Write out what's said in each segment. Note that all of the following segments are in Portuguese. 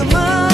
a.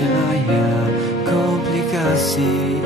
ku percaya Komplikasi